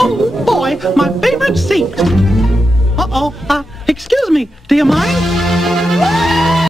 Oh, boy, my favorite seat. Uh-oh. Uh, excuse me, do you mind?